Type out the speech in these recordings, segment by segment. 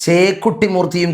ചേക്കുട്ടി മൂർത്തിയും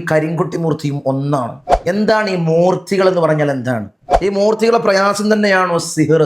മൂർത്തിയും ഒന്നാണ്. എന്താണ് ഈ മൂർത്തികൾ എന്ന് പറഞ്ഞാൽ എന്താണ്? ഈ മൂർത്തികളെ പ്രയാസം തന്നെയാണോ സിഹർ?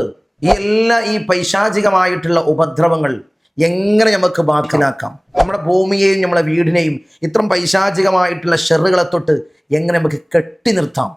ഈ എല്ലാ ഈ പൈശാചികമായിട്ടുള്ള ഉപദ്രവങ്ങൾ എങ്ങനെ നമുക്ക് ബാക്കിലാക്കാം? നമ്മുടെ ഭൂമിയെയും നമ്മുടെ വീടിനെയും ഇത്രയും പൈശാചികമായിട്ടുള്ള ഷെറുകളെ തൊട്ട് എങ്ങനെ നമുക്ക് കെട്ടി നിർത്താം?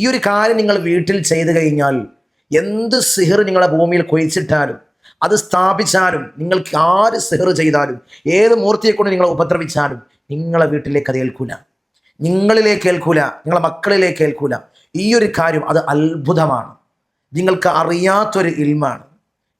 ഈ ഒരു കാര്യം നിങ്ങൾ വീട്ടിൽ ചെയ്തു കഴിഞ്ഞാൽ എന്ത് സിഹർ നിങ്ങളുടെ ഭൂമിയിൽ കൊഴിച്ചിട്ടാലും അത് സ്ഥാപിച്ചാലും നിങ്ങൾക്ക് ആര് സിഹർ ചെയ്താലും ഏത് മൂർത്തിയെ കൊണ്ട് നിങ്ങളെ ഉപദ്രവിച്ചാലും നിങ്ങളെ വീട്ടിലേക്ക് അത് ഏൽക്കൂല. നിങ്ങളിലേക്ക് ഏൽക്കൂല. നിങ്ങളെ മക്കളിലേക്ക് ഏൽക്കൂല. ഈ ഒരു കാര്യം അത് അത്ഭുതമാണ്. നിങ്ങൾക്ക് അറിയാത്തൊരു ഇൽമാണ്.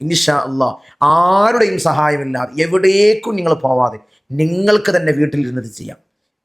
ഇൻഷാ അള്ളാ ആരുടെയും സഹായമില്ലാതെ എവിടേക്കും നിങ്ങൾ പോവാതെ നിങ്ങൾക്ക് തന്നെ വീട്ടിലിരുന്നത് ചെയ്യാം.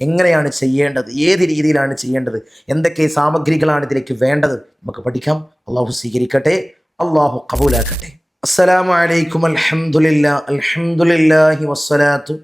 എങ്ങനെയാണ് ചെയ്യേണ്ടത്? ഏത് രീതിയിലാണ് ചെയ്യേണ്ടത്? എന്തൊക്കെ സാമഗ്രികളാണ് ഇതിലേക്ക് വേണ്ടത്? നമുക്ക് പഠിക്കാം. അള്ളാഹു സ്വീകരിക്കട്ടെ. അള്ളാഹു കബൂലാക്കട്ടെ അസ്സലാമു അലഹമുല്ല അൽഹംദുലില്ലാഹി വസ്സലാത്തു.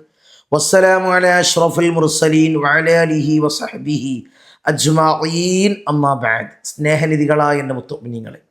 വസ്സലാമു അല അഷ്റഫുൽ മുർസലീൻ വഅലാ ആലിഹി വസഹ്ബിഹി അജ്മഈൻ. അമ്മാ ബഅദ്. സ്നേഹനിധികളായ എന്റെ മുത്തുമിനിങ്ങളെ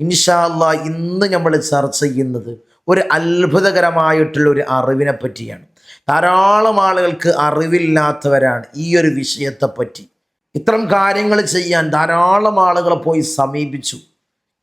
ഇൻഷാ ഇന്ന് നമ്മൾ ചർച്ച ചെയ്യുന്നത് ഒരു അത്ഭുതകരമായിട്ടുള്ള ഒരു അറിവിനെ പറ്റിയാണ്. ധാരാളം ആളുകൾക്ക് അറിവില്ലാത്തവരാണ് ഈ ഒരു വിഷയത്തെ പറ്റി ഇത്തരം കാര്യങ്ങൾ ചെയ്യാൻ ധാരാളം ആളുകളെ പോയി സമീപിച്ചു.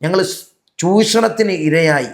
ഞങ്ങൾ ചൂഷണത്തിന് ഇരയായി.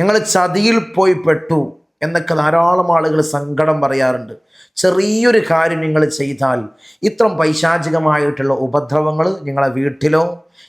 ഞങ്ങൾ ചതിയിൽ പോയി പെട്ടു. എന്നൊക്കെ ധാരാളം ആളുകൾ സങ്കടം പറയാറുണ്ട്. ചെറിയൊരു കാര്യം നിങ്ങൾ ചെയ്താൽ ഇത്രയും പൈശാചികമായിട്ടുള്ള ഉപദ്രവങ്ങൾ നിങ്ങളെ വീട്ടിലോ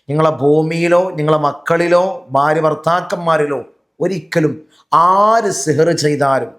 നിങ്ങളെ ഭൂമിയിലോ നിങ്ങളെ മക്കളിലോ ഭാര്യ ഭർത്താക്കന്മാരിലോ ഒരിക്കലും ആര് സിഹർ ചെയ്താലും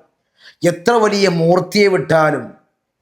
എത്ര വലിയ മൂർത്തിയെ വിട്ടാലും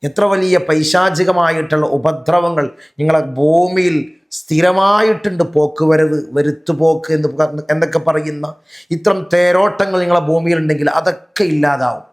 എത്ര വലിയ പൈശാചികമായിട്ടുള്ള ഉപദ്രവങ്ങൾ നിങ്ങളെ ഭൂമിയിൽ സ്ഥിരമായിട്ടുണ്ട് പോക്കുവരവ് വരുത്തുപോക്ക് എന്ന് എന്നൊക്കെ പറയുന്ന ഇത്തരം തേരോട്ടങ്ങൾ നിങ്ങളെ ഭൂമിയിലുണ്ടെങ്കിൽ അതൊക്കെ ഇല്ലാതാവും.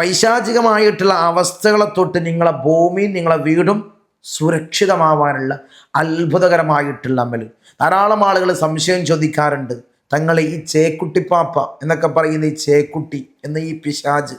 പൈശാചികമായിട്ടുള്ള അവസ്ഥകളെ തൊട്ട് നിങ്ങളെ ഭൂമിയും നിങ്ങളെ വീടും സുരക്ഷിതമാവാനുള്ള അത്ഭുതകരമായിട്ടുള്ള അമൽ. ധാരാളം ആളുകൾ സംശയം ചോദിക്കാറുണ്ട്. തങ്ങളെ ഈ ചേക്കുട്ടിപ്പാപ്പ എന്നൊക്കെ പറയുന്ന ഈ ചേക്കുട്ടി എന്ന ഈ പിശാജ്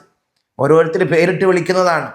ഓരോരുത്തർ പേരിട്ട് വിളിക്കുന്നതാണ്.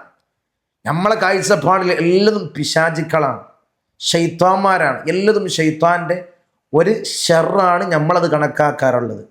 നമ്മളെ കാഴ്ചപ്പാടിൽ എല്ലാം പിശാചുക്കളാണ്. ഷെയ്ത്താന്മാരാണ് എല്ലതും ഷെയ്ത്താന്റെ ഒരു ഷെറാണ് നമ്മളത് കണക്കാക്കാറുള്ളത്.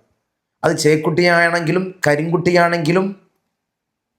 അത് ചേക്കുട്ടിയാണെങ്കിലും കരിങ്കുട്ടിയാണെങ്കിലും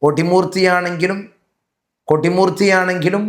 കൊടിമൂർത്തിയാണെങ്കിലും കൊടിമൂർത്തിയാണെങ്കിലും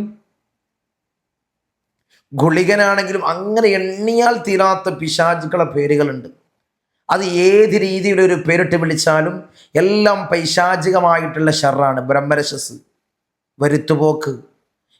ഗുളികനാണെങ്കിലും അങ്ങനെ എണ്ണിയാൽ തീരാത്ത പിശാചുക്കളെ പേരുകളുണ്ട്. അത് ഏത് രീതിയിലൊരു പേരിട്ട് വിളിച്ചാലും എല്ലാം പൈശാചികമായിട്ടുള്ള ഷെറാണ് ബ്രഹ്മരശസ് വരുത്തുപോക്ക്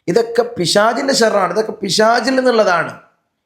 ഇതൊക്കെ പിശാചിന്റെ ഷെറാണ് ഇതൊക്കെ പിശാചിൽ നിന്നുള്ളതാണ്.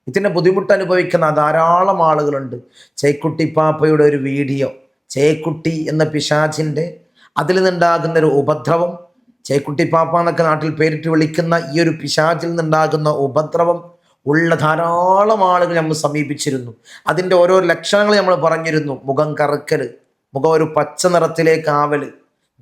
ഇതിന്റെ ബുദ്ധിമുട്ട് അനുഭവിക്കുന്ന ധാരാളം ആളുകളുണ്ട്. ചേക്കുട്ടി പാപ്പയുടെ ഒരു വീഡിയോ ചേക്കുട്ടി എന്ന പിശാചിന്റെ അതിൽ നിന്നുണ്ടാകുന്ന ഒരു ഉപദ്രവം ചേക്കുട്ടി പാപ്പ എന്നൊക്കെ നാട്ടിൽ പേരിട്ട് വിളിക്കുന്ന ഈ ഒരു പിശാചിൽ നിന്നുണ്ടാകുന്ന ഉപദ്രവം ഉള്ള ധാരാളം ആളുകൾ നമ്മൾ സമീപിച്ചിരുന്നു. അതിന്റെ ഓരോ ലക്ഷണങ്ങൾ നമ്മൾ പറഞ്ഞിരുന്നു. മുഖം കറുക്കൽ മുഖം ഒരു പച്ച നിറത്തിലേക്ക് ആവൽ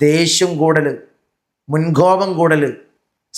ദേഷ്യം കൂടൽ മുൻകോപം കൂടൽ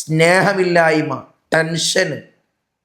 സ്നേഹമില്ലായ്മ ടെൻഷന്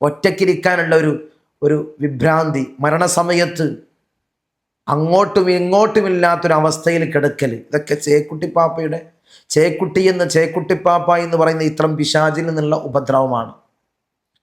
ഒറ്റക്കിരിക്കാനുള്ള ഒരു ഒരു വിഭ്രാന്തി മരണസമയത്ത് അങ്ങോട്ടും ഇങ്ങോട്ടുമില്ലാത്തൊരവസ്ഥയിൽ കിടക്കൽ ഇതൊക്കെ ചേക്കുട്ടിപ്പാപ്പയുടെ ചേക്കുട്ടി എന്ന് ചേക്കുട്ടിപ്പാപ്പ എന്ന് പറയുന്ന ഇത്തരം പിശാചിൽ നിന്നുള്ള ഉപദ്രവമാണ്.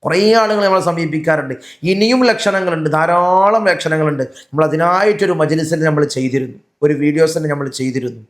കുറേ ആളുകൾ നമ്മളെ സമീപിക്കാറുണ്ട്. ഇനിയും ലക്ഷണങ്ങളുണ്ട് ധാരാളം ലക്ഷണങ്ങളുണ്ട്. നമ്മൾ അതിനായിട്ടൊരു മജലിസിൽ നമ്മൾ ചെയ്തിരുന്നു. ഒരു വീഡിയോസിന് നമ്മൾ ചെയ്തിരുന്നു.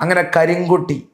അങ്ങനെ കരിങ്കുട്ടി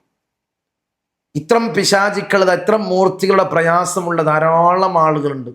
ഇത്തരം പിശാചിക്കളുടെ ഇത്രം മൂർത്തികളുടെ പ്രയാസമുള്ള ധാരാളം ആളുകളുണ്ട്.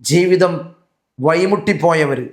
ജീവിതം വഴിമുട്ടിപ്പോയവർ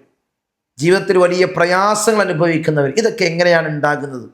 ജീവിതത്തിൽ വലിയ പ്രയാസങ്ങൾ അനുഭവിക്കുന്നവർ ഇതൊക്കെ എങ്ങനെയാണ് ഉണ്ടാകുന്നത്?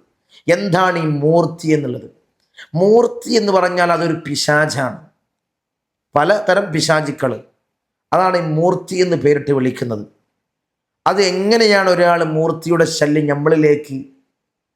എന്താണ് ഈ മൂർത്തി എന്നുള്ളത്? മൂർത്തി എന്ന് പറഞ്ഞാൽ അതൊരു പിശാചാണ്. പലതരം പിശാചിക്കൾ അതാണ് ഈ മൂർത്തി എന്ന് പേരിട്ട് വിളിക്കുന്നത്. അത് എങ്ങനെയാണ് ഒരാൾ മൂർത്തിയുടെ ശല്യം നമ്മളിലേക്ക്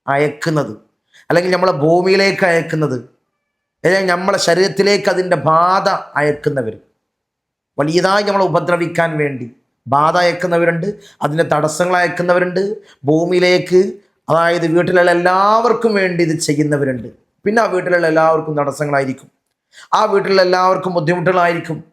അയക്കുന്നത്? അല്ലെങ്കിൽ നമ്മളെ ഭൂമിയിലേക്ക് അയക്കുന്നത് അല്ലെങ്കിൽ നമ്മളെ ശരീരത്തിലേക്ക് അതിന്റെ ബാധ അയക്കുന്നവർ. വലിയതായി നമ്മളെ ഉപദ്രവിക്കാൻ വേണ്ടി ബാധ അയക്കുന്നവരുണ്ട് അതിന്റെ തടസ്സങ്ങൾ അയക്കുന്നവരുണ്ട് ഭൂമിയിലേക്ക് അതായത് വീട്ടിലുള്ള എല്ലാവർക്കും വേണ്ടി ഇത് ചെയ്യുന്നവരുണ്ട്. പിന്നെ ആ വീട്ടിലുള്ള എല്ലാവർക്കും തടസ്സങ്ങളായിരിക്കും. ആ വീട്ടിലുള്ള എല്ലാവർക്കും ബുദ്ധിമുട്ടുകളായിരിക്കും.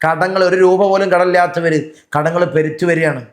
കടങ്ങൾ ഒരു രൂപ പോലും കടലില്ലാത്തവർ കടങ്ങൾ പെരുത്തു വരികയാണ്.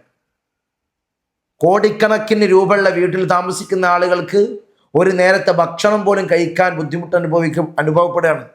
കോടിക്കണക്കിന് രൂപയുള്ള വീട്ടിൽ താമസിക്കുന്ന ആളുകൾക്ക് ഒരു നേരത്തെ ഭക്ഷണം പോലും കഴിക്കാൻ ബുദ്ധിമുട്ട് അനുഭവിക്കും അനുഭവപ്പെടുകയാണ്.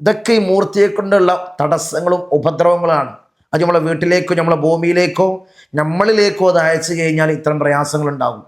ഇതൊക്കെ ഈ മൂർത്തിയെ കൊണ്ടുള്ള തടസ്സങ്ങളും ഉപദ്രവങ്ങളാണ്. അത് നമ്മളെ വീട്ടിലേക്കോ നമ്മളെ ഭൂമിയിലേക്കോ നമ്മളിലേക്കോ അത് അയച്ചു കഴിഞ്ഞാൽ ഇത്തരം പ്രയാസങ്ങളുണ്ടാകും.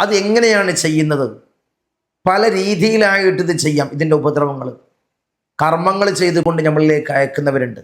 അത് എങ്ങനെയാണ് ചെയ്യുന്നത്? പല രീതിയിലായിട്ട് ഇത് ചെയ്യാം ഇതിന്റെ ഉപദ്രവങ്ങൾ. കർമ്മങ്ങൾ ചെയ്തുകൊണ്ട് നമ്മളിലേക്ക് അയക്കുന്നവരുണ്ട്.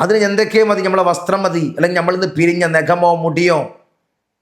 അതിന് എന്തൊക്കെയോ മതി നമ്മളെ വസ്ത്രം മതി അല്ലെങ്കിൽ നമ്മളിൽ നിന്ന് പിരിഞ്ഞ നഖമോ മുടിയോ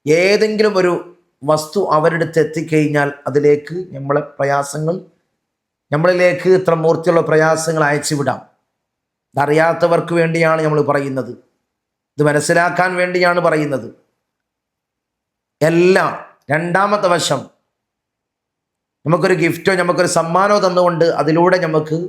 ഏതെങ്കിലും ഒരു വസ്തു അവരുടെ അടുത്ത് എത്തിക്കഴിഞ്ഞാൽ അതിലേക്ക് നമ്മളെ പ്രയാസങ്ങൾ നമ്മളിലേക്ക് ഇത്ര മൂർത്തിയുള്ള പ്രയാസങ്ങൾ അയച്ചു വിടാം. ഇതറിയാത്തവർക്ക് വേണ്ടിയാണ് നമ്മൾ പറയുന്നത്. ഇത് മനസ്സിലാക്കാൻ വേണ്ടിയാണ് പറയുന്നത്. എല്ലാം രണ്ടാമത്തെ വശം നമുക്കൊരു ഗിഫ്റ്റോ നമുക്കൊരു സമ്മാനമോ തന്നുകൊണ്ട് അതിലൂടെ നമുക്ക്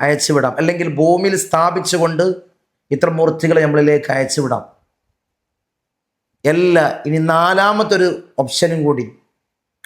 അയച്ചു വിടാം. അല്ലെങ്കിൽ ഭൂമിയിൽ സ്ഥാപിച്ചുകൊണ്ട് ഇത്ര മൂർത്തികളെ നമ്മളിലേക്ക് അയച്ചു വിടാം. എല്ലാ ഇനി നാലാമത്തൊരു ഓപ്ഷനും കൂടി.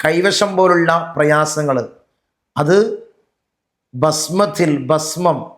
കൈവശം പോലുള്ള പ്രയാസങ്ങൾ അത് ഭസ്മത്തിൽ ഭസ്മം.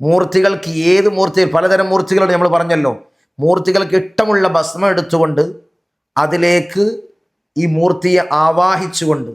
മൂർത്തികൾക്ക് ഏത് മൂർത്തി പലതരം മൂർത്തികളുണ്ട് നമ്മൾ പറഞ്ഞല്ലോ. മൂർത്തികൾക്ക് ഇഷ്ടമുള്ള ഭസ്മം എടുത്തുകൊണ്ട് അതിലേക്ക് ഈ മൂർത്തിയെ ആവാഹിച്ചുകൊണ്ട്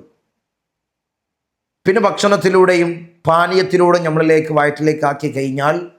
പിന്നെ ഭക്ഷണത്തിലൂടെയും പാനീയത്തിലൂടെയും നമ്മളിലേക്ക് വയറ്റിലേക്ക് ആക്കി കഴിഞ്ഞാൽ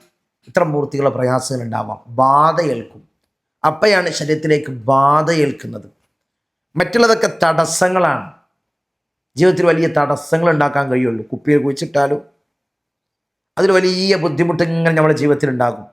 ഇത്തരം മൂർത്തികളുടെ പ്രയാസങ്ങൾ ഉണ്ടാവാം. ബാധ ഏൽക്കും അപ്പോഴാണ് ശരീരത്തിലേക്ക് ബാധയേൽക്കുന്നത്. മറ്റുള്ളതൊക്കെ തടസ്സങ്ങളാണ്. ജീവിതത്തിൽ വലിയ തടസ്സങ്ങൾ ഉണ്ടാക്കാൻ കഴിയുള്ളൂ. കുപ്പിയിൽ കുഴിച്ചിട്ടാലും അതിൽ വലിയ ബുദ്ധിമുട്ട് ഇങ്ങനെ നമ്മുടെ ജീവിതത്തിൽ ഉണ്ടാകും.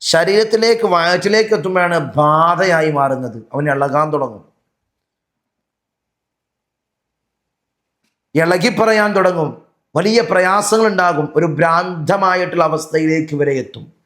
ശരീരത്തിലേക്ക് വയറ്റിലേക്ക് എത്തുമ്പോഴാണ് ബാധയായി മാറുന്നത്. അവന് ഇളകാൻ തുടങ്ങും. ഇളകി പറയാൻ തുടങ്ങും. വലിയ പ്രയാസങ്ങൾ ഉണ്ടാകും. ഒരു ഭ്രാന്തമായിട്ടുള്ള അവസ്ഥയിലേക്ക് വരെ എത്തും.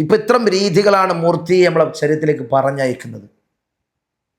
ഇപ്പൊ ഇത്തരം രീതികളാണ് മൂർത്തിയെ നമ്മളെ ശരീരത്തിലേക്ക് പറഞ്ഞയക്കുന്നത്.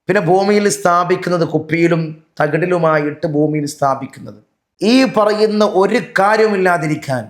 പിന്നെ ഭൂമിയിൽ സ്ഥാപിക്കുന്നത് കുപ്പിയിലും തകിടിലുമായിട്ട് ഭൂമിയിൽ സ്ഥാപിക്കുന്നത്. ഈ പറയുന്ന ഒരു കാര്യമില്ലാതിരിക്കാൻ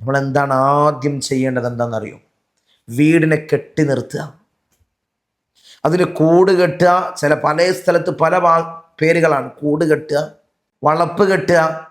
നമ്മൾ എന്താണ് ആദ്യം ചെയ്യേണ്ടത് എന്താണെന്നറിയോ? വീടിനെ കെട്ടി നിർത്തുക. അതിന് കൂട് കെട്ടുക. ചില പല സ്ഥലത്ത് പല പേരുകളാണ്. കൂട് കെട്ടുക വളപ്പ് കെട്ടുക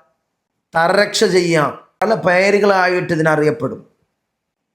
തരക്ഷ ചെയ്യുക. പല പേരുകളായിട്ട് ഇതിനറിയപ്പെടും.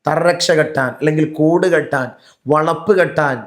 തരരക്ഷ കെട്ടാൻ അല്ലെങ്കിൽ കൂട് കെട്ടാൻ വളപ്പ് കെട്ടാൻ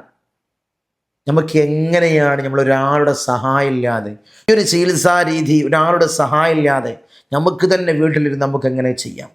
നമുക്ക് എങ്ങനെയാണ് നമ്മൾ ഒരാളുടെ സഹായം ഇല്ലാതെ ഈ ഒരു ചികിത്സാ രീതി ഒരാളുടെ സഹായം ഇല്ലാതെ നമുക്ക് തന്നെ വീട്ടിലിരുന്ന് നമുക്ക് എങ്ങനെ ചെയ്യാം?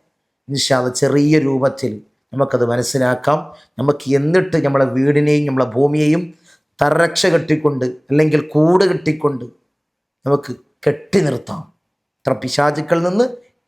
നിശാദ ചെറിയ രൂപത്തിൽ നമുക്കത് മനസ്സിലാക്കാം. നമുക്ക് എന്നിട്ട് നമ്മളെ വീടിനെയും നമ്മളെ ഭൂമിയെയും തറക്ഷ കെട്ടിക്കൊണ്ട് അല്ലെങ്കിൽ കൂട് കെട്ടിക്കൊണ്ട് നമുക്ക് കെട്ടി നിർത്താം. ഇത്ര പിശാചുക്കളിൽ നിന്ന്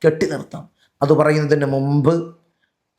കെട്ടി നിർത്താം. അത് പറയുന്നതിന് മുമ്പ്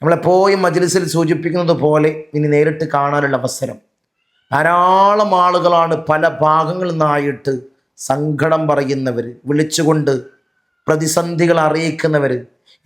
നമ്മളെപ്പോഴും മജ്ലിസിൽ സൂചിപ്പിക്കുന്നത് പോലെ ഇനി നേരിട്ട് കാണാനുള്ള അവസരം. ധാരാളം ആളുകളാണ് പല ഭാഗങ്ങളിൽ നിന്നായിട്ട് സങ്കടം പറയുന്നവർ വിളിച്ചുകൊണ്ട് പ്രതിസന്ധികൾ അറിയിക്കുന്നവർ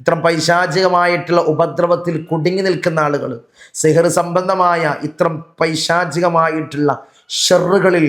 ഇത്തരം പൈശാചികമായിട്ടുള്ള ഉപദ്രവത്തിൽ കുടുങ്ങി നിൽക്കുന്ന ആളുകൾ സിഹർ സംബന്ധമായ ഇത്തരം പൈശാചികമായിട്ടുള്ള ഷെറുകളിൽ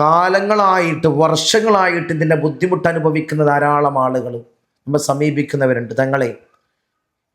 കാലങ്ങളായിട്ട് വർഷങ്ങളായിട്ട് ഇതിന്റെ ബുദ്ധിമുട്ട് അനുഭവിക്കുന്ന ധാരാളം ആളുകൾ നമ്മൾ സമീപിക്കുന്നവരുണ്ട്. തങ്ങളെ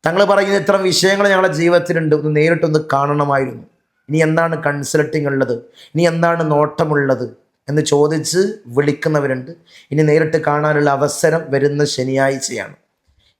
തങ്ങൾ പറയുന്ന ഇത്തരം വിഷയങ്ങൾ ഞങ്ങളുടെ ജീവിതത്തിലുണ്ട്. ഒന്ന് നേരിട്ടൊന്ന് കാണണമായിരുന്നു. ഇനി എന്താണ് കൺസൾട്ടിംഗ് ഉള്ളത്? ഇനി എന്താണ് നോട്ടമുള്ളത്? എന്ന് ചോദിച്ച് വിളിക്കുന്നവരുണ്ട്. ഇനി നേരിട്ട് കാണാനുള്ള അവസരം വരുന്ന ശനിയാഴ്ചയാണ്.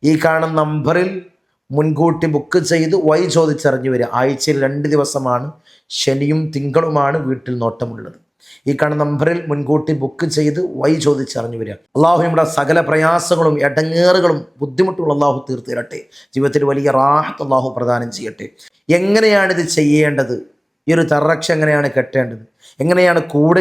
ഈ കാണുന്ന നമ്പറിൽ മുൻകൂട്ടി ബുക്ക് ചെയ്ത് വൈ ചോദിച്ചറിഞ്ഞു വരിക. ആഴ്ചയിൽ രണ്ട് ദിവസമാണ് ശനിയും തിങ്കളുമാണ് വീട്ടിൽ നോട്ടമുള്ളത്. ഈ കാണുന്ന നമ്പറിൽ മുൻകൂട്ടി ബുക്ക് ചെയ്ത് വൈ ചോദിച്ചറിഞ്ഞു വരിക. അള്ളാഹു നമ്മുടെ സകല പ്രയാസങ്ങളും ഇടങ്ങേറുകളും ബുദ്ധിമുട്ടുകളും അള്ളാഹു തീർത്തു തരട്ടെ ജീവിതത്തിൽ വലിയ റാഹത്ത് അള്ളാഹു പ്രദാനം ചെയ്യട്ടെ. എങ്ങനെയാണ് ഇത് ചെയ്യേണ്ടത്? ഈ ഒരു തറക്ഷ എങ്ങനെയാണ് കെട്ടേണ്ടത്? എങ്ങനെയാണ് കൂട്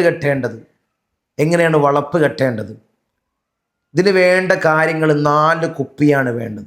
കെട്ടേണ്ടത്? എങ്ങനെയാണ് വളപ്പ് കെട്ടേണ്ടത്? ഇതിന് വേണ്ട കാര്യങ്ങൾ നാല് കുപ്പിയാണ് വേണ്ടത്.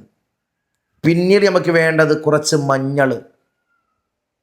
പിന്നീട് നമുക്ക് വേണ്ടത് കുറച്ച് മഞ്ഞൾ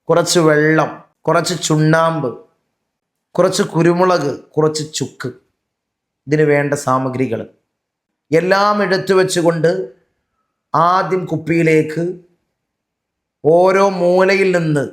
കുറച്ച് വെള്ളം കുറച്ച് ചുണ്ണാമ്പ് കുറച്ച് കുരുമുളക് കുറച്ച് ചുക്ക് ഇതിന് വേണ്ട സാമഗ്രികൾ. എല്ലാം എടുത്തു വെച്ചുകൊണ്ട് ആദ്യം കുപ്പിയിലേക്ക് ഓരോ മൂലയിൽ നിന്ന്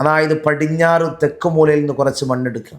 അതായത് പടിഞ്ഞാറ് തെക്ക് മൂലയിൽ നിന്ന് കുറച്ച് മണ്ണെടുക്കുക.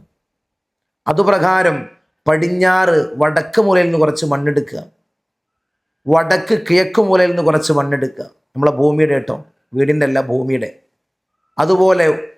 അതുപ്രകാരം പടിഞ്ഞാറ് വടക്ക് മൂലയിൽ നിന്ന് കുറച്ച് മണ്ണെടുക്കുക. വടക്ക് കിഴക്ക് മൂലയിൽ നിന്ന് കുറച്ച് മണ്ണെടുക്കുക. നമ്മളെ ഭൂമിയുടെ കേട്ടോ വീടിന്റെ അല്ല ഭൂമിയുടെ. അതുപോലെ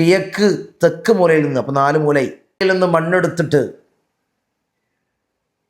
കിഴക്ക് തെക്ക് മൂലയിൽ നിന്ന് അപ്പം നാല് മൂലയിൽ നിന്ന് മണ്ണെടുത്തിട്ട്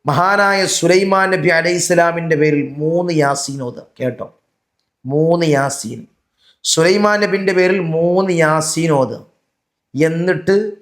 മഹാനായ സുലൈമാൻ നബി അലൈഹി ഇസ്ലാമിന്റെ പേരിൽ മൂന്ന് യാസീൻ ഓതുക കേട്ടോ? മൂന്ന് യാസീൻ. സുലൈമാൻ നബിന്റെ പേരിൽ മൂന്ന് യാസീൻ ഓതുക എന്നിട്ട്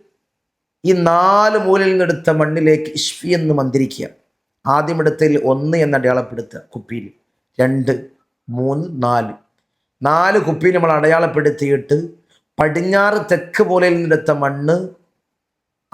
ഈ നാല് മൂലയിൽ നിന്നെടുത്ത മണ്ണിലേക്ക് ഇഷ്ഫി എന്ന് മന്ത്രിക്കുക. ആദ്യം എടുത്തതിൽ ഒന്ന് എന്ന് അടയാളപ്പെടുത്തുക കുപ്പിയിൽ. രണ്ട് മൂന്ന് നാല്. നാല് കുപ്പി നമ്മൾ അടയാളപ്പെടുത്തിയിട്ട് പടിഞ്ഞാറ് തെക്ക് പോലെ നിന്നെടുത്ത മണ്ണ്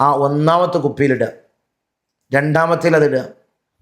ആ ഒന്നാമത്തെ കുപ്പിയിലിടുക. രണ്ടാമത്തേൽ അതിടുക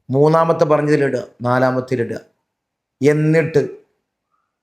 മൂന്നാമത്തെ പറഞ്ഞതിലിടുക. നാലാമത്തേലിടുക. എന്നിട്ട്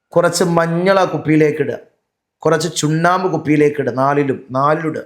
കുറച്ച് മഞ്ഞൾ ആ കുപ്പിയിലേക്ക് ഇടുക കുറച്ച് ചുണ്ണാമ്പ് കുപ്പിയിലേക്ക് ഇടുക നാലിലും നാലിലിടുക.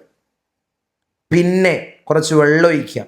പിന്നെ കുറച്ച് വെള്ളം ഒഴിക്കുക.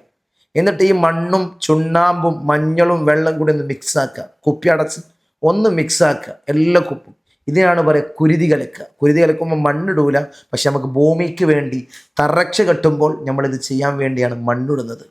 എന്നിട്ട് ഈ മണ്ണും ചുണ്ണാമ്പും മഞ്ഞളും വെള്ളം കൂടി ഒന്ന് മിക്സ് ആക്കുക. കുപ്പി അടച്ച് ഒന്ന് മിക്സ് ആക്കുക. എല്ലാ കുപ്പും ഇതിനാണ് പറയുക കുരുതി കലക്കുക. കുരുതി കലക്കുമ്പോൾ മണ്ണിടൂല. പക്ഷെ നമുക്ക് ഭൂമിക്ക് വേണ്ടി തറച്ച് കെട്ടുമ്പോൾ നമ്മളിത് ചെയ്യാൻ വേണ്ടിയാണ് മണ്ണിടുന്നത്.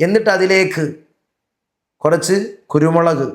എന്നിട്ട് അതിലേക്ക് കുറച്ച് കുരുമുളക്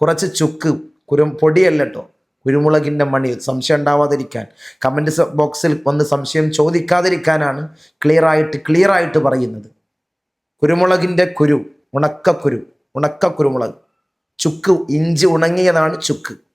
കുറച്ച് ചുക്ക് കുരു പൊടിയല്ല കേട്ടോ കുരുമുളകിന്റെ മണി. സംശയം ഉണ്ടാവാതിരിക്കാൻ. കമന്റ് ബോക്സിൽ വന്ന് സംശയം ചോദിക്കാതിരിക്കാനാണ് ക്ലിയർ ആയിട്ട് ക്ലിയർ ആയിട്ട് പറയുന്നത്. കുരുമുളകിന്റെ കുരു ഉണക്കക്കുരു ഉണക്ക കുരുമുളക് ചുക്ക് ഇഞ്ചി ഉണങ്ങിയതാണ് ചുക്ക്.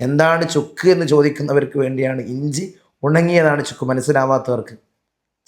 എന്താണ് ചുക്ക് എന്ന് ചോദിക്കുന്നവർക്ക് വേണ്ടിയാണ് ഇഞ്ചി ഉണങ്ങിയതാണ് ചുക്ക്. മനസ്സിലാവാത്തവർക്ക്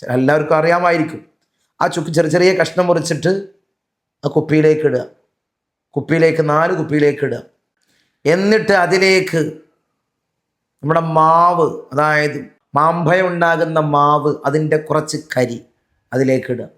എല്ലാവർക്കും അറിയാമായിരിക്കും. ആ ചുക്ക് ചെറിയ ചെറിയ കഷ്ണം മുറിച്ചിട്ട് ആ കുപ്പിയിലേക്ക് ഇടുക. കുപ്പിയിലേക്ക് നാല് കുപ്പിയിലേക്ക് ഇടുക. എന്നിട്ട് അതിലേക്ക് നമ്മുടെ മാവ് അതായത് മാമ്പഴം ഉണ്ടാകുന്ന മാവ് അതിന്റെ കുറച്ച് കരി അതിലേക്ക് ഇടുക.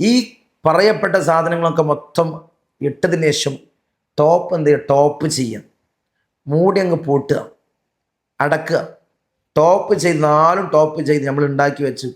ഈ പറയപ്പെട്ട സാധനങ്ങളൊക്കെ മൊത്തം ഇട്ടതിന് ശേഷം ടോപ്പ് എന്ത് ചെയ്യുക? ടോപ്പ് ചെയ്യുക. മൂടി അങ്ങ് പൂട്ടുക. അടക്കുക. ടോപ്പ് ചെയ്ത് നാലും ടോപ്പ് ചെയ്ത് നമ്മൾ ഉണ്ടാക്കി വെച്ച്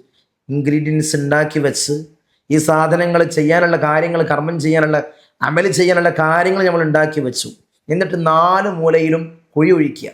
ഇൻഗ്രീഡിയൻസ് ഉണ്ടാക്കി വെച്ച് ഈ സാധനങ്ങൾ ചെയ്യാനുള്ള കാര്യങ്ങൾ കർമ്മം ചെയ്യാനുള്ള അമൽ ചെയ്യാനുള്ള കാര്യങ്ങൾ നമ്മൾ ഉണ്ടാക്കി വെച്ചു. എന്നിട്ട് നാല് മൂലയിലും കുഴി ഒഴിക്കുക.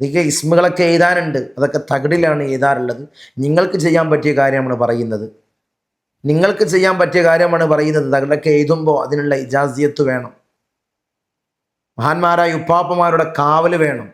ഇതൊക്കെ ഇസ്മുകളൊക്കെ എഴുതാനുണ്ട്. അതൊക്കെ തകിടിലാണ് എഴുതാറുള്ളത്. നിങ്ങൾക്ക് ചെയ്യാൻ പറ്റിയ കാര്യമാണ് പറയുന്നത്. നിങ്ങൾക്ക് ചെയ്യാൻ പറ്റിയ കാര്യമാണ് പറയുന്നത്. തകിടൊക്കെ എഴുതുമ്പോൾ അതിനുള്ള ഇജാസിയത്ത് വേണം. മഹാന്മാരായ ഉപ്പാപ്പമാരുടെ കാവൽ വേണം.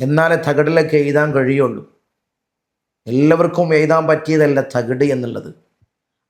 എന്നാലേ തകിടിലൊക്കെ എഴുതാൻ കഴിയുള്ളൂ. എല്ലാവർക്കും എഴുതാൻ പറ്റിയതല്ല തകിട് എന്നുള്ളത്.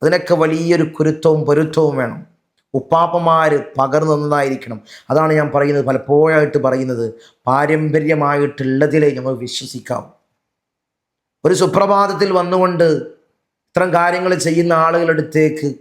അതിനൊക്കെ വലിയൊരു കുരുത്തവും പൊരുത്തവും വേണം. ഉപ്പാപ്പമാർ പകർന്നു അതാണ് ഞാൻ പറയുന്നത്. പലപ്പോഴായിട്ട് പറയുന്നത് പാരമ്പര്യമായിട്ടുള്ളതിലേ നമ്മൾ വിശ്വസിക്കാം. ഒരു സുപ്രഭാതത്തിൽ വന്നുകൊണ്ട് ഇത്തരം കാര്യങ്ങൾ ചെയ്യുന്ന ആളുകളടുത്തേക്ക്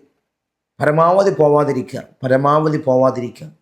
പരമാവധി പോവാതിരിക്കുക. പരമാവധി പോവാതിരിക്കുക.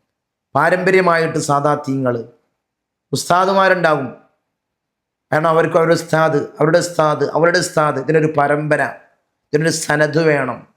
പാരമ്പര്യമായിട്ട് സാധാ തീങ്ങൾ ഉസ്താദുമാരുണ്ടാകും കാരണം അവർക്ക് അവരുടെ ഉസ്താദ് അവരുടെ ഉസ്താദ് അവരുടെ ഉസ്താദ് ഇതിനൊരു പരമ്പര ഇതിനൊരു സനത് വേണം.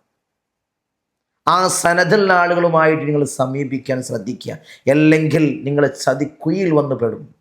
ആ സനതുള്ള ആളുകളുമായിട്ട് നിങ്ങൾ സമീപിക്കാൻ ശ്രദ്ധിക്കുക. അല്ലെങ്കിൽ നിങ്ങൾ ചതിക്കുയിൽ വന്നു പെടും.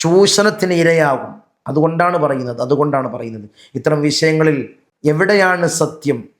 ചൂഷണത്തിന് ഇരയാകും. അതുകൊണ്ടാണ് പറയുന്നത് അതുകൊണ്ടാണ് പറയുന്നത്. ഇത്തരം വിഷയങ്ങളിൽ എവിടെയാണ് സത്യം?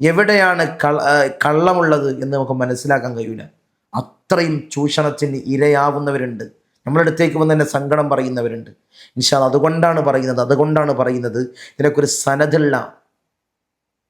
എവിടെയാണ് കള കള്ളമുള്ളത് എന്ന് നമുക്ക് മനസ്സിലാക്കാൻ കഴിയില്ല അത്രയും ചൂഷണത്തിന് ഇരയാവുന്നവരുണ്ട്. നമ്മുടെ അടുത്തേക്ക് വന്ന് തന്നെ സങ്കടം പറയുന്നവരുണ്ട്. നിഷാദ് അതുകൊണ്ടാണ് പറയുന്നത് അതുകൊണ്ടാണ് പറയുന്നത്. ഇതിനൊക്കെ ഒരു സനതുള്ള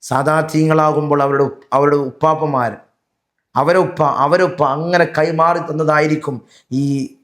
സാധാത്യങ്ങളാകുമ്പോൾ അവരുടെ ഉപ്പ് അവരുടെ ഉപ്പാപ്പന്മാർ അവരൊപ്പ അവരൊപ്പ അങ്ങനെ കൈമാറി തന്നതായിരിക്കും ഈ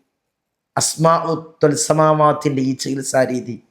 അസ്മാത്തൊൽസമാമാത്തിന്റെ ഈ ചികിത്സാ രീതി.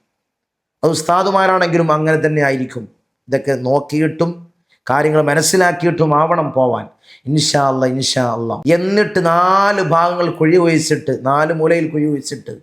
അത് ഉസ്താദുമാരാണെങ്കിലും അങ്ങനെ തന്നെ ആയിരിക്കും. ഇതൊക്കെ നോക്കിയിട്ടും കാര്യങ്ങൾ മനസ്സിലാക്കിയിട്ടും ആവണം പോവാൻ. ഇൻഷാ അല്ല ഇൻഷാ അല്ല എന്നിട്ട് നാല് ഭാഗങ്ങൾ കുഴി ഒഴിച്ചിട്ട് നാല് മൂലയിൽ കുഴി ഒഴിച്ചിട്ട്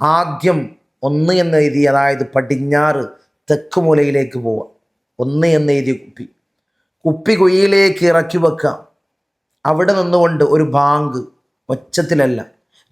ആദ്യം ഒന്ന് എന്ന് എഴുതി അതായത് പടിഞ്ഞാറ് തെക്ക് മൂലയിലേക്ക് പോവുക. ഒന്ന് എന്ന് എഴുതി കുപ്പി. കുപ്പി കുഴിയിലേക്ക് ഇറക്കി വെക്കാം അവിടെ നിന്നുകൊണ്ട് ഒരു ബാങ്ക് ഒച്ചത്തിലല്ല.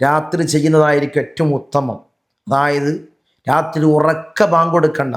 രാത്രി ചെയ്യുന്നതായിരിക്കും ഏറ്റവും ഉത്തമം. അതായത് രാത്രി ഉറക്ക ബാങ്ക് കൊടുക്കണ്ട.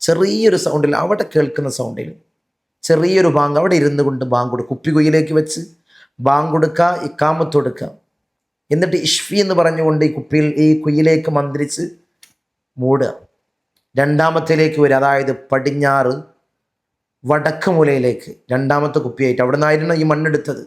ചെറിയൊരു സൗണ്ടിൽ അവിടെ കേൾക്കുന്ന സൗണ്ടിൽ ചെറിയൊരു ബാങ്ക് അവിടെ ഇരുന്നു കൊണ്ട് ബാങ്ക് കൊടുക്കുക കുപ്പി കുയിലേക്ക് വെച്ച് ബാങ്ക് കൊടുക്കുക ഇക്കാമത്ത് കൊടുക്കുക. എന്നിട്ട് ഇഷ്ഫി എന്ന് പറഞ്ഞുകൊണ്ട് ഈ കുപ്പിയിൽ ഈ കുയിലേക്ക് മന്ത്രിച്ച് മൂടുക. രണ്ടാമത്തേലേക്ക് വരിക. അതായത് പടിഞ്ഞാറ് വടക്ക് മൂലയിലേക്ക് രണ്ടാമത്തെ കുപ്പിയായിട്ട്. അവിടെ നിന്നായിരുന്നു ഈ മണ്ണെടുത്തത്.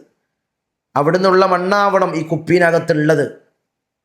അവിടെ നിന്നുള്ള മണ്ണാവണം ഈ കുപ്പീനകത്തുള്ളത്.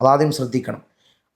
അതാദ്യം ശ്രദ്ധിക്കണം.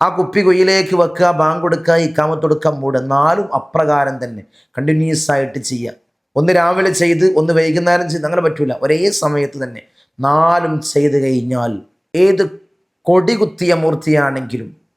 ആ കുപ്പി കുയിലേക്ക് വെക്കുക ബാങ്ക് കൊടുക്കുക ഇക്കാമത്ത് കൊടുക്കുക മൂടുക. നാലും അപ്രകാരം തന്നെ കണ്ടിന്യൂസ് ആയിട്ട് ചെയ്യുക. ഒന്ന് രാവിലെ ചെയ്ത് ഒന്ന് വൈകുന്നേരം ചെയ്ത് അങ്ങനെ പറ്റൂല. ഒരേ സമയത്ത് തന്നെ നാലും ചെയ്ത് കഴിഞ്ഞാൽ ഏത് കൊടി കുത്തിയ മൂർത്തിയാണെങ്കിലും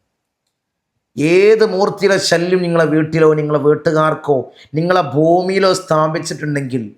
ഏത് മൂർത്തിയുടെ ശല്യം നിങ്ങളെ വീട്ടിലോ നിങ്ങളെ വീട്ടുകാർക്കോ നിങ്ങളെ ഭൂമിയിലോ സ്ഥാപിച്ചിട്ടുണ്ടെങ്കിൽ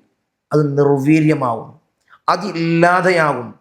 അത് നിർവീര്യമാവും. അതില്ലാതെയാകും.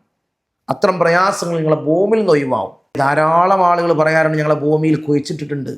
അത്തരം പ്രയാസങ്ങൾ നിങ്ങളെ ഭൂമിയിൽ നിന്ന് ഒഴിവാവും. ധാരാളം ആളുകൾ പറയാറുണ്ട് ഞങ്ങളെ ഭൂമിയിൽ കുഴിച്ചിട്ടിട്ടുണ്ട്.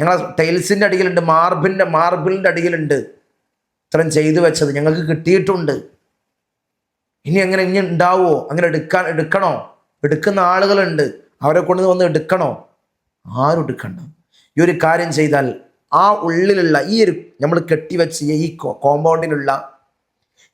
ഞങ്ങളെ ടൈൽസിന്റെ അടിയിലുണ്ട് മാർബിന്റെ മാർബിളിന്റെ അടിയിലുണ്ട്. ഇത്രയും ചെയ്തു വെച്ചത് ഞങ്ങൾക്ക് കിട്ടിയിട്ടുണ്ട്. ഇനി അങ്ങനെ ഇനി ഉണ്ടാവുമോ അങ്ങനെ എടുക്കാൻ എടുക്കണോ? എടുക്കുന്ന ആളുകളുണ്ട്. അവരെ കൊണ്ട് വന്ന് എടുക്കണോ? ആരും എടുക്കണ്ട. ഈ ഒരു കാര്യം ചെയ്താൽ ആ ഉള്ളിലുള്ള ഈ ഒരു നമ്മൾ കെട്ടിവെച്ച ഈ കോമ്പൗണ്ടിലുള്ള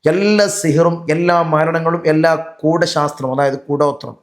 എല്ലാ സിഹറും എല്ലാ മരണങ്ങളും എല്ലാ കൂടശാസ്ത്രം അതായത് കൂടോത്രം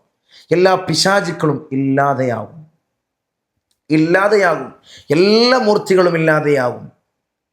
എല്ലാ പിശാചുക്കളും ഇല്ലാതെയാകും. ഇല്ലാതെയാകും. എല്ലാ മൂർത്തികളും ഇല്ലാതെയാകും.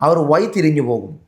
അവർ വൈതിരിഞ്ഞു പോകും.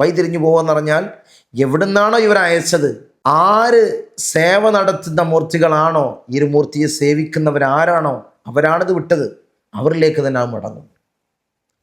വൈതിരിഞ്ഞു പോകുമെന്ന് പറഞ്ഞാൽ എവിടുന്നാണോ ഇവർ അയച്ചത്? ആര് സേവ നടത്തുന്ന മൂർത്തികളാണോ? ഈ ഒരു മൂർത്തിയെ സേവിക്കുന്നവരാരാണോ? അവരാണിത് വിട്ടത്. അവരിലേക്ക് തന്നെ അത് മടങ്ങും.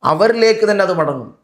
അവരിലേക്ക് തന്നെ അത് മടങ്ങും.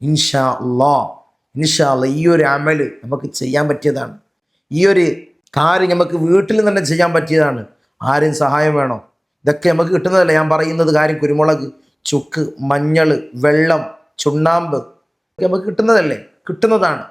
ഇൻഷാ അള്ളാ ഇൻഷാ അള്ളാ ഈ ഒരു അമൽ നമുക്ക് ചെയ്യാൻ പറ്റിയതാണ്. ഈ ഒരു കാര്യം നമുക്ക് വീട്ടിൽ തന്നെ ചെയ്യാൻ പറ്റിയതാണ്. ആരും സഹായം വേണോ? ഇതൊക്കെ നമുക്ക് കിട്ടുന്നതല്ല? ഞാൻ പറയുന്നത് കാര്യം കുരുമുളക് ചുക്ക് മഞ്ഞൾ വെള്ളം ചുണ്ണാമ്പ്. നമുക്ക് കിട്ടുന്നതല്ലേ? കിട്ടുന്നതാണ്.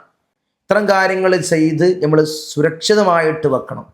ഇത്തരം കാര്യങ്ങൾ ചെയ്ത് നമ്മൾ സുരക്ഷിതമായിട്ട് വെക്കണം.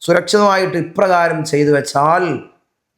സുരക്ഷിതമായിട്ട് ഇപ്രകാരം ചെയ്തു വെച്ചാൽ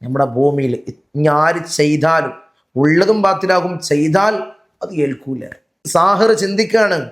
നമ്മുടെ ഭൂമിയിൽ ഇനി ആര് ചെയ്താലും ഉള്ളതും ബാത്തിലാകും ചെയ്താൽ അത് ഏൽക്കൂല. സാഹർ ചിന്തിക്കാണ്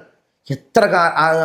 എത്ര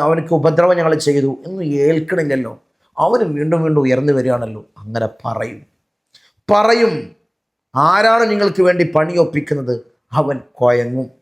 അവനക്ക് ഉപദ്രവം ഞങ്ങൾ ചെയ്തു എന്ന് ഏൽക്കണില്ലല്ലോ. അവന് വീണ്ടും വീണ്ടും ഉയർന്നു വരികയാണല്ലോ. അങ്ങനെ പറയും. പറയും. ആരാണ് നിങ്ങൾക്ക് വേണ്ടി പണിയൊപ്പിക്കുന്നത്? അവൻ കൊയങ്ങും.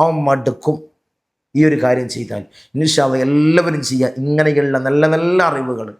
അവൻ മടുക്കും. ഈ ഒരു കാര്യം ചെയ്താൽ. ഇൻഷാല്ല എല്ലാവരും ചെയ്യുക ഇങ്ങനെയുള്ള നല്ല നല്ല അറിവുകൾ.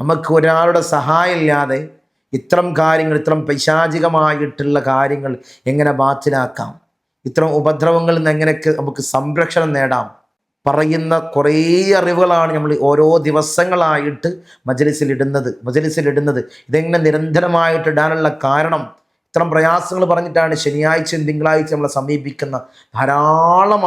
നമുക്ക് ഒരാളുടെ സഹായം ഇല്ലാതെ ഇത്തരം കാര്യങ്ങൾ ഇത്തരം പൈശാചികമായിട്ടുള്ള കാര്യങ്ങൾ എങ്ങനെ ബാത്തിലാക്കാം? ഇത്തരം ഉപദ്രവങ്ങളിൽ നിന്ന് എങ്ങനെയൊക്കെ നമുക്ക് സംരക്ഷണം നേടാം? പറയുന്ന കുറേ അറിവുകളാണ് നമ്മൾ ഓരോ ദിവസങ്ങളായിട്ട് മജലിസിൽ ഇടുന്നത്. മജലിസിൽ ഇടുന്നത്. ഇതെങ്ങനെ നിരന്തരമായിട്ട് ഇടാനുള്ള കാരണം ഇത്തരം പ്രയാസങ്ങൾ പറഞ്ഞിട്ടാണ് ശനിയാഴ്ചയും തിങ്കളാഴ്ച നമ്മളെ സമീപിക്കുന്ന ധാരാളം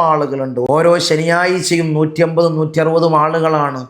ആളുകളുണ്ട്. ഓരോ ശനിയാഴ്ചയും നൂറ്റി അമ്പതും നൂറ്റി അറുപതും ആളുകളാണ്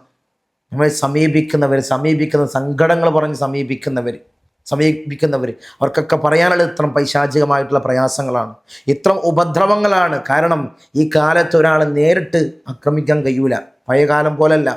നമ്മളെ സമീപിക്കുന്നവർ സമീപിക്കുന്ന സങ്കടങ്ങൾ പറഞ്ഞ് സമീപിക്കുന്നവർ സമീപിക്കുന്നവർ അവർക്കൊക്കെ പറയാനുള്ളത് ഇത്തരം പൈശാചികമായിട്ടുള്ള പ്രയാസങ്ങളാണ്. ഇത്ര ഉപദ്രവങ്ങളാണ്. കാരണം ഈ കാലത്ത് ഒരാളെ നേരിട്ട് ആക്രമിക്കാൻ കഴിയൂല. പഴയകാലം പോലല്ല.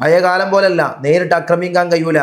പഴയകാലം പോലല്ല. നേരിട്ട് ആക്രമിക്കാൻ കഴിയൂല.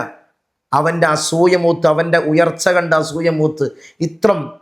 അവന്റെ അസൂയമൂത്ത് അവന്റെ ഉയർച്ച കണ്ട അസൂയമൂത്ത് ഇത്രം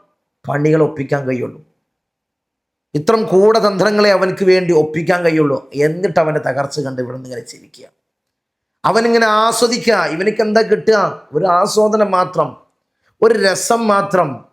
പണികൾ ഒപ്പിക്കാൻ കഴിയുള്ളൂ. ഇത്രം കൂടതന്ത്രങ്ങളെ അവനക്ക് വേണ്ടി ഒപ്പിക്കാൻ കഴിയുള്ളൂ. എന്നിട്ട് അവന്റെ തകർച്ച കണ്ട് ഇവിടെ നിന്ന് ഇങ്ങനെ ചിരിക്കുക. അവനിങ്ങനെ ആസ്വദിക്കുക. ഇവനക്ക് എന്താ കിട്ടുക? ഒരു ആസ്വാദനം മാത്രം ഒരു രസം മാത്രം.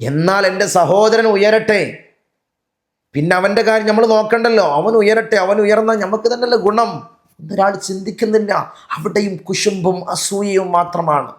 എന്നാൽ എന്റെ സഹോദരൻ ഉയരട്ടെ. പിന്നെ അവന്റെ കാര്യം നമ്മൾ നോക്കണ്ടല്ലോ. അവൻ ഉയരട്ടെ. അവൻ ഉയർന്ന നമുക്ക് തന്നെയല്ലേ ഗുണം. ഒരാൾ ചിന്തിക്കുന്നില്ല. അവിടെയും കുശുമ്പും അസൂയയും മാത്രമാണ്.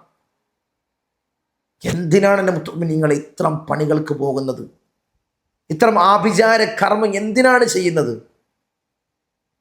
എന്തിനാണ് എന്റെ മുത്തുമ്മ നിങ്ങൾ ഇത്തരം പണികൾക്ക് പോകുന്നത്? ഇത്തരം ആഭിചാര കർമ്മം എന്തിനാണ് ചെയ്യുന്നത്?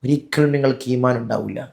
ഒരിക്കലും നിങ്ങൾക്ക് ഈമാൻ ഉണ്ടാവില്ല.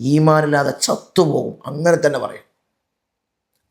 ഈമാനില്ലാതെ ചത്തുപോകും. അങ്ങനെ തന്നെ പറയാം.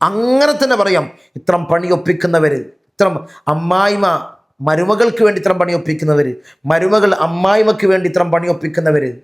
അങ്ങനെ തന്നെ പറയാം. ഇത്രം പണി ഒപ്പിക്കുന്നവർ ഇത്രം അമ്മായിമ മരുമകൾക്ക് വേണ്ടി ഇത്രം പണി ഒപ്പിക്കുന്നവർ മരുമകൾ അമ്മായിമക്ക് വേണ്ടി ഇത്രം പണി ഒപ്പിക്കുന്നവർ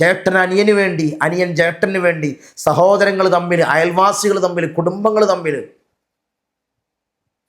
ജേട്ടൻ അനിയന് വേണ്ടി അനിയൻ ജേട്ടന് വേണ്ടി സഹോദരങ്ങൾ തമ്മിൽ അയൽവാസികൾ തമ്മിൽ കുടുംബങ്ങൾ തമ്മിൽ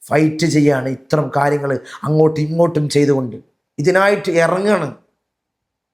ഫൈറ്റ് ചെയ്യാണ് ഇത്തരം കാര്യങ്ങൾ അങ്ങോട്ടും ഇങ്ങോട്ടും ചെയ്തുകൊണ്ട്. ഇതിനായിട്ട് ഇറങ്ങാണ്.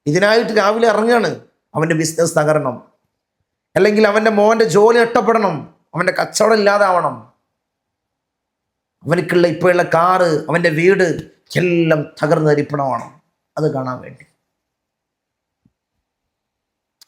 ഇതിനായിട്ട് രാവിലെ ഇറങ്ങാണ് അവന്റെ ബിസിനസ് തകരണം. അല്ലെങ്കിൽ അവന്റെ മോന്റെ ജോലി നഷ്ടപ്പെടണം. അവന്റെ കച്ചവടം ഇല്ലാതാവണം. അവനക്കുള്ള ഇപ്പോഴുള്ള കാറ് അവന്റെ വീട് എല്ലാം തകർന്ന് തരിപ്പണമാണ്. അത് കാണാൻ വേണ്ടി.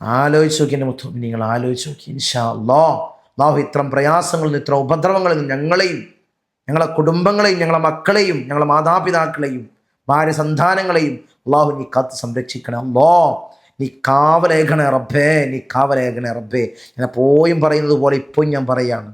ആലോചിച്ച് നോക്കി എന്റെ മുത്തു നിങ്ങൾ ആലോചിച്ച് നോക്കി. ഇൻഷാ അല്ലോ അള്ളാഹു ഇത്തരം പ്രയാസങ്ങളിൽ നിന്ന് ഇത്ര ഉപദ്രവങ്ങളിൽ നിന്ന് ഞങ്ങളെയും ഞങ്ങളെ കുടുംബങ്ങളെയും ഞങ്ങളെ മക്കളെയും ഞങ്ങളെ മാതാപിതാക്കളെയും ഭാര്യ സന്താനങ്ങളെയും അള്ളാഹു നീ കാത്ത് സംരക്ഷിക്കണം. അല്ലോ നീ കാവലേഖന റബ്ബേ നീ കാവലേഖന റബ്ബേ. ഞാൻ എപ്പോഴും പറയുന്നത് പോലെ ഇപ്പോഴും ഞാൻ പറയാണ്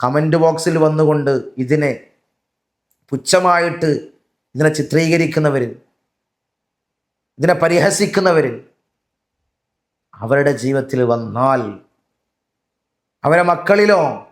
കമന്റ് ബോക്സിൽ വന്നുകൊണ്ട് ഇതിനെ പുച്ഛമായിട്ട് ഇതിനെ ചിത്രീകരിക്കുന്നവർ ഇതിനെ പരിഹസിക്കുന്നവർ അവരുടെ ജീവിതത്തിൽ വന്നാൽ അവരെ മക്കളിലോ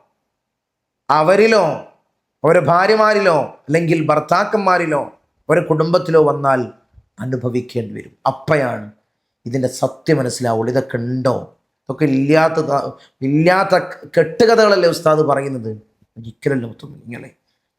അവരിലോ അവരുടെ ഭാര്യമാരിലോ അല്ലെങ്കിൽ ഭർത്താക്കന്മാരിലോ ഒരു കുടുംബത്തിലോ വന്നാൽ അനുഭവിക്കേണ്ടി വരും. അപ്പയാണ് ഇതിന്റെ സത്യം മനസ്സിലാവുള്ളൂ. ഇതൊക്കെ ഉണ്ടോ? ഇതൊക്കെ ഇല്ലാത്ത ഇല്ലാത്ത കെട്ടുകഥകളല്ലേ ഉസ്താദ് പറയുന്നത്? ഒരിക്കലല്ലോ ഇങ്ങനെ.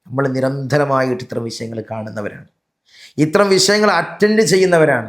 നമ്മൾ നിരന്തരമായിട്ട് ഇത്തരം വിഷയങ്ങൾ കാണുന്നവരാണ്. ഇത്തരം വിഷയങ്ങൾ അറ്റൻഡ് ചെയ്യുന്നവരാണ്.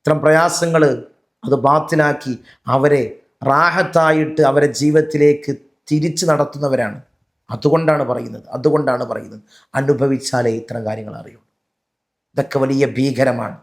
ഇത്തരം പ്രയാസങ്ങൾ അത് ബാത്തിലാക്കി അവരെ റാഹത്തായിട്ട് അവരെ ജീവിതത്തിലേക്ക് തിരിച്ചു നടത്തുന്നവരാണ്. അതുകൊണ്ടാണ് പറയുന്നത്. അതുകൊണ്ടാണ് പറയുന്നത്. അനുഭവിച്ചാലേ ഇത്തരം കാര്യങ്ങൾ അറിയൂ. ഇതൊക്കെ വലിയ ഭീകരമാണ്.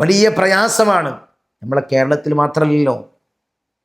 വലിയ പ്രയാസമാണ്. നമ്മളെ കേരളത്തിൽ മാത്രമല്ലല്ലോ.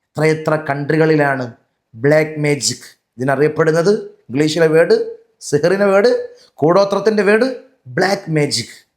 എത്രയെത്ര കൺട്രികളിലാണ് ബ്ലാക്ക് മാജിക്. ഇതിനറിയപ്പെടുന്നത് ഇംഗ്ലീഷിലെ വേർഡ് സിഹറിന്റെ വേർഡ് കൂടോത്രത്തിന്റെ വേർഡ് ബ്ലാക്ക് മാജിക്.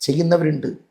ചെയ്യുന്നവരുണ്ട്.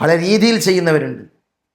പല രീതിയിൽ ചെയ്യുന്നവരുണ്ട്.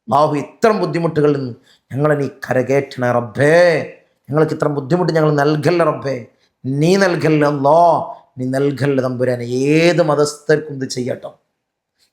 ബാഹു ഇത്തരം ബുദ്ധിമുട്ടുകളിൽ നിന്ന് ഞങ്ങളെ നീ കരകയറ്റണ റബ്ബേ. ഞങ്ങൾക്ക് ഇത്ര ബുദ്ധിമുട്ട് ഞങ്ങൾ നൽകല്ല റബ്ബേ. നീ നൽകല്ലോ നീ നൽകല്ല തമ്പുരാനെ. ഏത് മതസ്ഥർക്കും ഇത് ചെയ്യട്ടോ.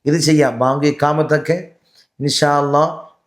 ഇത് ചെയ്യാം. ബാങ്ക് ഇക്കാമത്തൊക്കെ ഇൻഷാല്ല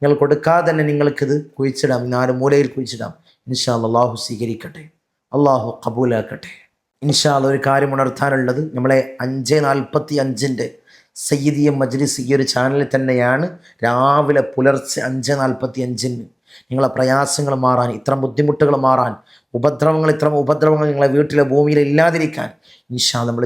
നിങ്ങൾ കൊടുക്കാതെ തന്നെ നിങ്ങൾക്കിത് കുഴിച്ചിടാം. നാല് മൂലയിൽ കുഴിച്ചിടാം. ഇൻഷാല്ല അള്ളാഹു സ്വീകരിക്കട്ടെ. അള്ളാഹു കബൂലാക്കട്ടെ ഇൻഷാല്ല ഒരു കാര്യം ഉണർത്താനുള്ളത് നമ്മളെ അഞ്ച് നാൽപ്പത്തി അഞ്ചിന്റെ സയ്യിദിയ മജ്ലിസ് ഈ ഒരു ചാനലിൽ തന്നെയാണ് രാവിലെ പുലർച്ചെ അഞ്ച് നാൽപ്പത്തി അഞ്ചിന് നിങ്ങളെ പ്രയാസങ്ങൾ മാറാൻ ഇത്തരം ബുദ്ധിമുട്ടുകൾ മാറാൻ ഉപദ്രവങ്ങൾ ഇത്തരം ഉപദ്രവങ്ങൾ നിങ്ങളെ വീട്ടിലെ ഭൂമിയിൽ ഇല്ലാതിരിക്കാൻ ഇൻഷാ നമ്മൾ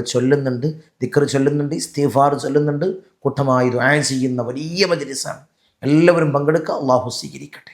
ചൊല്ലുന്നുണ്ട് ദിക്കർ ചൊല്ലുന്നുണ്ട് ഇസ്തീഫാർ ചൊല്ലുന്നുണ്ട് കൂട്ടമായി ദുആ ചെയ്യുന്ന വലിയ മജ്ലിസാണ്. എല്ലാവരും പങ്കെടുക്കുക അള്ളാഹു സ്വീകരിക്കട്ടെ.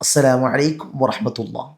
അസ്സലാമു അലൈക്കും വറഹ്മത്തുള്ളാഹി.